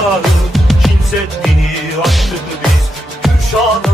Kimse dini açtık biz. Kürşan'a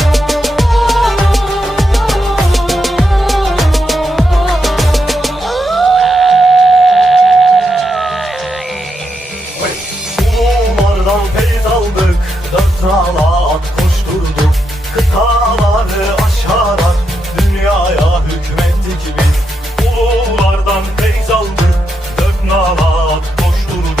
At koşturduk Kıtaları aşarak Dünyaya hükmettik biz. Ululardan feyiz aldık Dört nala at koşturduk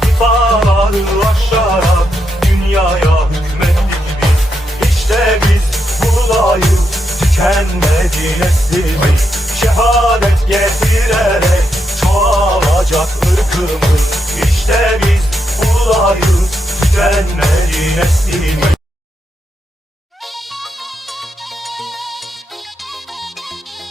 Kıtaları aşarak Dünyaya hükmettik biz. İşte biz buradayız Tükenmedi neslimiz. Şehadet getirerek Çoğalacak ırkımız. İşte biz buradayız Tükenmedi neslimiz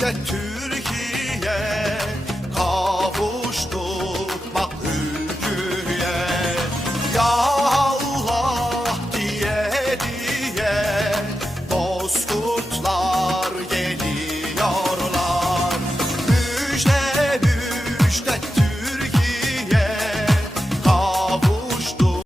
Müjde Türkiye